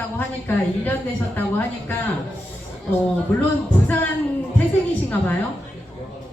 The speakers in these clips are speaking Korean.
오셨다고 하니까 1년 되셨다고 하니까 어, 물론 부산 태생이신가 봐요.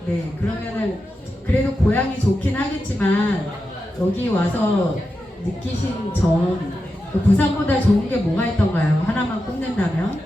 네, 그러면은 그래도 고향이 좋긴 하겠지만 여기 와서 느끼신 점, 그 부산보다 좋은 게 뭐가 있던가요? 하나만 꼽는다면?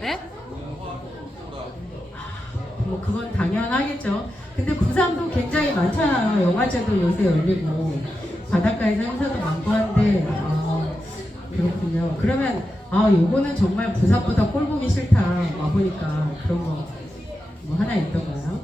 네? 뭐 그건 당연하겠죠. 근데 부산도 굉장히 많잖아요. 영화제도 요새 열리고 바닷가에서 행사도 많고 한데 아, 그렇군요. 그러면 아 요거는 정말 부산보다 꼴 보기 싫다 와 보니까 그런 거 뭐 하나 있던가요?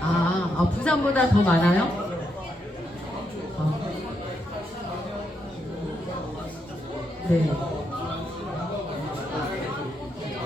아, 아 부산보다 더 많아요? 아. 네.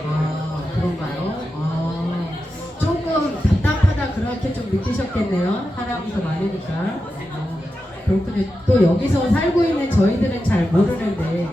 아, 그런가요? 아, 조금 답답하다 그렇게 좀 느끼셨겠네요. 사람이 더 많으니까. 아, 그렇군요. 또 여기서 살고 있는 저희들은 잘 모르는데,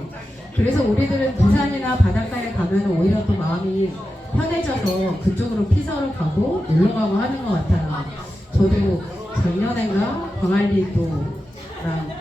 그래서 우리들은 부산이나 바닷가에 가면 오히려 또 마음이 편해져서 그쪽으로 피서를 가고 놀러 가고 하는 것 같아요. 저도 작년에가 광안리도랑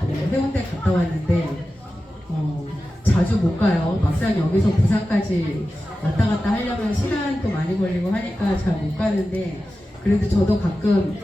또 해운대 갔다 왔는데, 어, 자주 못 가요. 막상 여기서 부산까지 왔다 갔다 하려면 시간도 많이 걸리고 하니까 잘 못 가는데 그래도 저도 가끔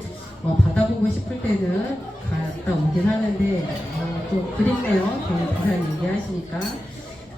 어, 받아보고 싶을 때는 갔다 오긴 하는데 어, 또 그립네요. 저희 부산 얘기하시니까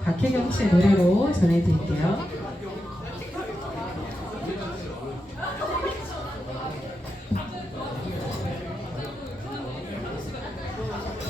박혜경 씨의 노래로 전해드릴게요.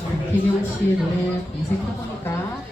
박혜경 씨의 노래 검색해보니까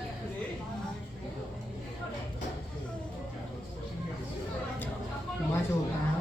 뭐가 좋을까요?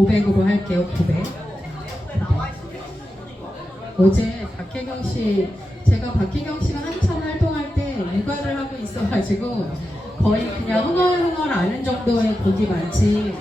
고백으로 할게요, 고백. 어제 박혜경 씨, 제가 박혜경 씨가 한참 활동할 때 육아를 하고 있어가지고 거의 그냥 흥얼흥얼 아는 정도의 곡이 많지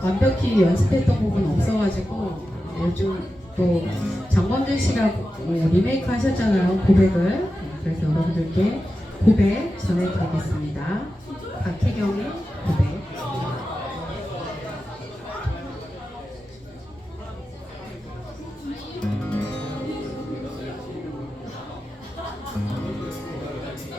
완벽히 연습했던 곡은 없어가지고 요즘 또 장범준 씨가 뭐 리메이크 하셨잖아요, 고백을. 그래서 여러분들께 고백 전해드리겠습니다. 박혜경의 고백.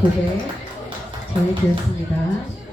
고 박혜경 씨의 고백 전해드렸습니다.